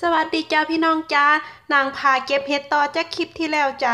สวัสดีจ้าพี่น้องจ้านางพาเก็บเห็ดต่อจากคลิปที่แล้วจ้ะ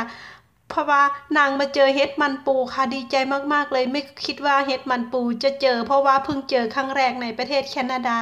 เพราะว่านางมาเจอเห็ดมันปูค่ะดีใจมากๆเลยไม่คิดว่าเห็ดมันปูจะเจอ เพราะว่าเพิ่งเจอครั้งแรกในประเทศแคนาดา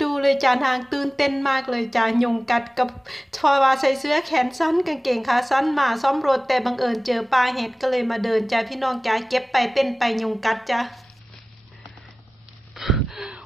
ดูเลยจ้านางตื่นเต้นมากเลยจ้ายงกัดกับชอว่าใส่เสื้อแขนสั้นกางเกงขาสั้นมาซ่อมรถแต่บังเอิญเจอปลาเห็ดก็เลยมาเดินจ้าพี่น้องจ้าเก็บไปเป็นไปยงกัดจ้า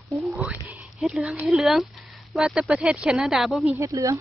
โอ้ยเฮ็ดเหลืองเฮ็ดเหลือง ว่าแต่ประเทศแคนาดาบ่มีเฮ็ดเหลือง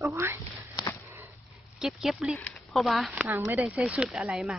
โอ้ย เก็บเก็บรีบเพราะว่านางไม่ได้ใส่ชุดอะไรมา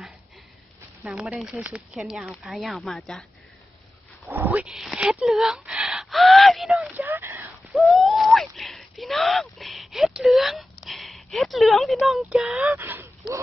นางไม่ได้ใส่ชุดแขนยาวขายาวมาจ้ะโอ้ยเฮ็ดเหลืองอ้าพี่น้องจ้าโอ้ยพี่น้องเฮ็ดเหลืองเฮ็ดเหลืองพี่น้องจ้าโอ้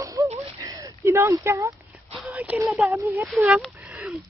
ยพี่น้องจ้าโอ้ยแคนาดามีเฮ็ดเหลือง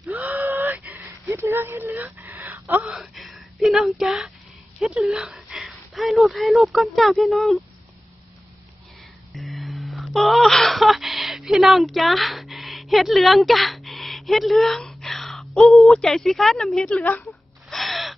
โอ้ยเฮ็ดเหลืองเฮ็ดเหลืองโอ้ย พี่น้องจ้าเฮ็ดเหลืองถ่ายรูปถ่ายรูปก่อนจ้าพี่น้องโอ้พี่น้องจ้าเห็ดเหลืองจ้าเห็ดเหลืองอู้ใจสิคะน้ำเห็ดเหลือง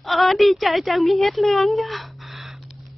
เออดีใจจังมีเห็ดเหลืองจ้า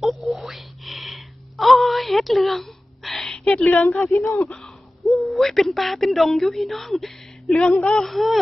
โอ้ยโอ้ยเห็ดเหลืองเห็ดเหลืองค่ะพี่น้องอู้ยเป็นปลาเป็นดงอยู่พี่น้องเหลืองเออเฮ้อ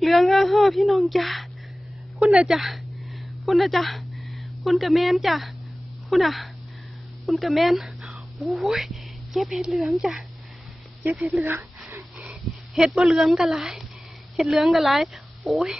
เหลืองเออเฮ้อพี่น้องจ้าคุณนะจ้า คุณนะจ้าคุณกระแมนจ้าคุณน่ะ คุณกระแมนโอ้ยเก็บเห็ดเหลืองจ้ะเก็บเห็ดเหลือง เห็ดบ่เหลืองกันหลายเห็ดเหลืองกันหลายโอ้ย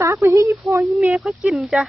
ตากไปให้ยี่พอยี่เมย์เขากินจ้ะ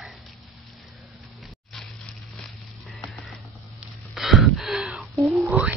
โอ้ย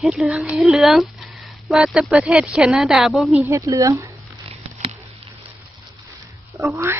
เห็ดเหลืองเห็ดเหลือง ว่าแต่ประเทศแคนาดาบ่มีเห็ดเหลือง โอ้ย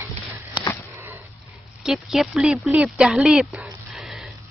เก็บเก็บรีบรีบจ้ะรีบ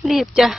รีบจ้ะ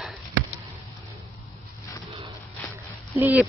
รีบ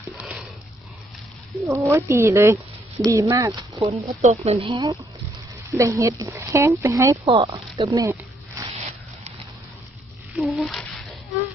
โอ้ดีเลย ดีมากฝนพอตกเหมือนแห้งได้เห็ดแห้งไปให้พ่อกับแม่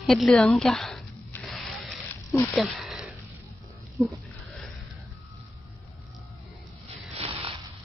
เห็ดเหลืองจ้ะนี่จ้ะ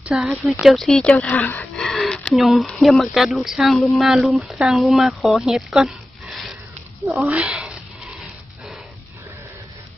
จ้าดูเจ้าที่เจ้าทาง ยงอย่ามากัดลูกช้างลุมมาลุมช้างลุมมาขอเห็ดก่อนโอ้ย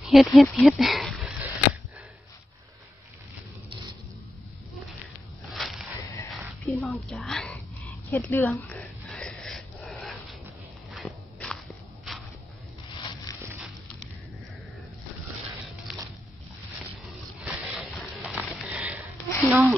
เฮ็ดเฮ็ดเฮ็ดพี่น้องจ๋าเฮ็ดเหลืองน้อง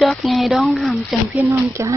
อุ้อกไงดองหามจังพี่น้องจ๋า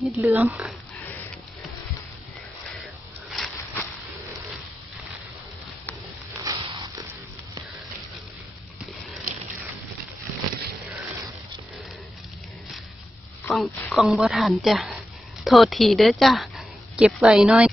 ฮ็ดเหลืองของของบทานจ้ะ โทษทีเด้อจ้ะ เก็บไว้น่อย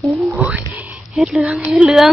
โอ้ยเฮ็ดเหลืองเฮ็ดเหลือง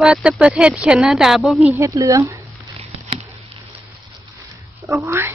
ว่าแต่ประเทศแคนาดาบ่มีเฮ็ดเหลือง โอ้ย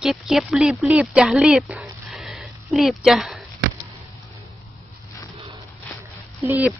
เก็บเก็บรีบรีบจ้ะรีบ รีบจ้ะรีบ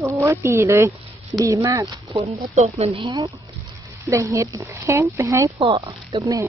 โอ้ยดีเลย ดีมากฝนพอตกเหมือนแห้งได้เห็ดแห้งไปให้พ่อกับแม่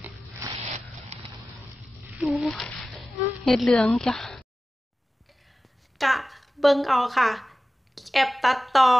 เห็ดเหลืองจ้ะ กะเบิ่งเอาค่ะ แอปตัดต่อ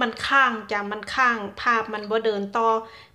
มันข้างจ้ะมันข้าง ภาพมันบ่เดินต่อ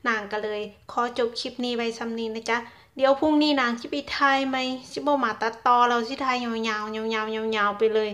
นางก็เลย ขอจบคลิปนี้ไว้ซ้ำนี้นะจ๊ะเดี๋ยวพรุ่งนี้นางสิไปถ่ายไหมสิบมาตัดต่อเราสิถ่ายยาวๆยาวๆยาวๆไปเลย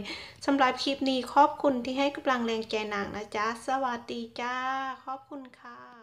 สำหรับคลิปนี้ขอบคุณที่ให้กำลังแรงใจนางนะจ๊ะ สวัสดีจ้า ขอบคุณค่ะ